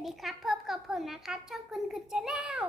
วัสดีครับพบกับผมนะครับช่องคุณคุณจะแนล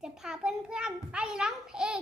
จะพาเพื่อนๆไปร้องเพลง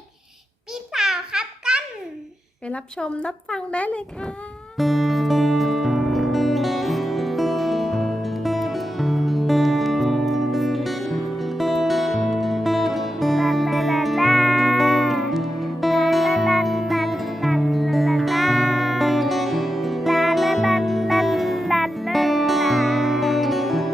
ปีสาวครับกัน ไปรับชมรับฟังได้เลยค่ะ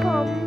Pomo.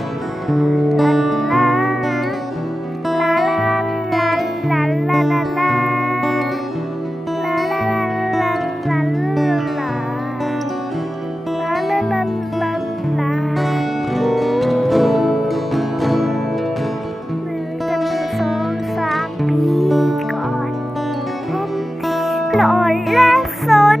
นและสน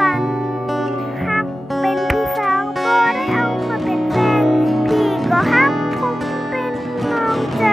กันฮักเป็นพี่สาวก็ได้เอามาเป็นแฟน พี่ก็ฮักผมเป็นน้องใจ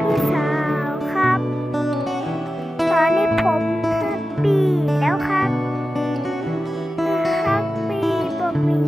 พี่สาวครับ ตอนนี้ผมแฮปปี้แล้วครับฮักปี้บ่มี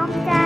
안녕